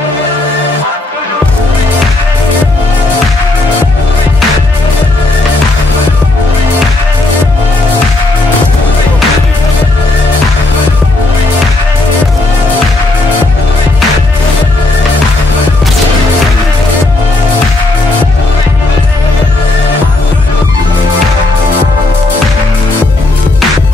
Bye.